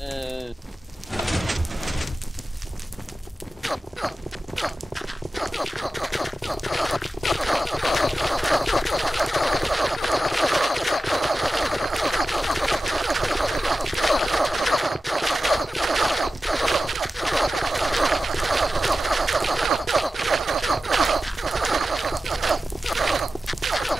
Uh...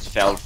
Se faire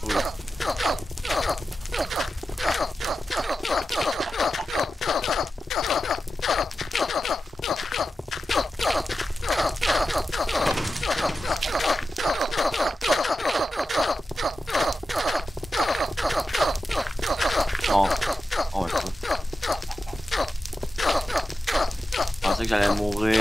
j'allais mourir.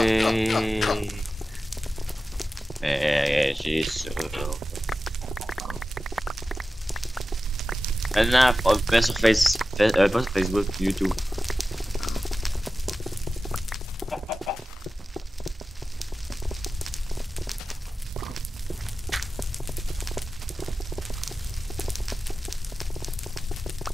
Mais j'ai ça. Maintenant, euh, pas sur Facebook, YouTube.